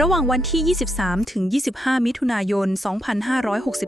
ระหว่างวันที่ 23 ถึง 25 มิถุนายน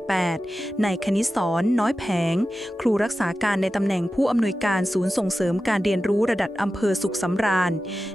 2568 ในคณิตศรน้อยแผง ครูรักษาการในตำแหน่งผู้อำนวยการศูนย์ส่งเสริมการเรียนรู้ระดับอำเภอสุขสำราญ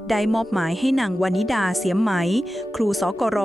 ได้มอบหมายให้นางวานิดาเสียมไหม ครูสกร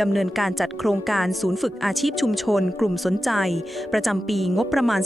ดำเนินการจัดโครงการศูนย์ฝึกอาชีพชุมชน กลุ่มสนใจ ประจำปีงบประมาณ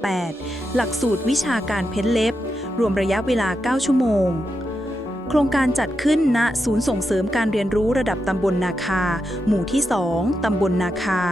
2568 หลักสูตรวิชาการเพ้นเล็บ รวมระยะเวลา 9 ชั่วโมง โครงการจัดขึ้นณศูนย์ส่งเสริมการเรียนรู้ระดับตำบลนาคา หมู่ที่ 2 ตำบลนาคา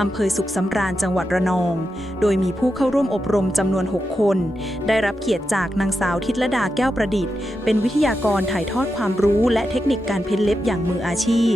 อำเภอสุขสำราญจังหวัดระนอง โดยมีผู้เข้าร่วมอบรมจำนวน 6 คน ได้รับเกียรติจากนางสาวทิตลดาแก้วประดิษฐ์ เป็นวิทยากรถ่ายทอดความรู้และเทคนิคการเพ้นเล็บอย่างมืออาชีพ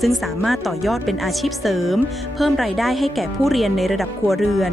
ซึ่งสามารถต่อยอดเป็นอาชีพเสริม เพิ่มรายได้ให้แก่ผู้เรียนในระดับครัวเรือน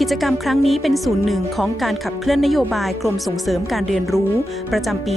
กิจกรรมครั้งนี้เป็นส่วนหนึ่งของการขับเคลื่อนนโยบายกรมส่งเสริมการเรียนรู้ ประจำปี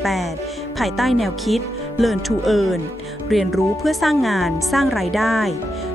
2568 ภายใต้แนวคิด Learn to Earn เรียนรู้เพื่อสร้างงานสร้างรายได้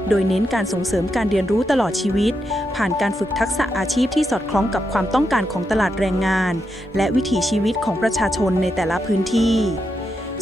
โดยเน้นการส่งเสริมการเรียนรู้ตลอดชีวิต ผ่านการฝึกทักษะอาชีพที่สอดคล้องกับความต้องการของตลาดแรงงาน และวิถีชีวิตของประชาชนในแต่ละพื้นที่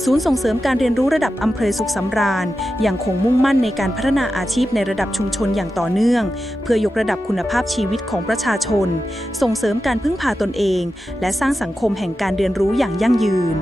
ศูนย์ส่งเสริมการเรียนรู้ระดับอำเภอสุขสำราญยังคงมุ่งมั่นในการพัฒนาอาชีพในระดับชุมชนอย่างต่อเนื่อง เพื่อยกระดับคุณภาพชีวิตของประชาชน ส่งเสริมการพึ่งพาตนเอง และสร้างสังคมแห่งการเรียนรู้อย่างยั่งยืน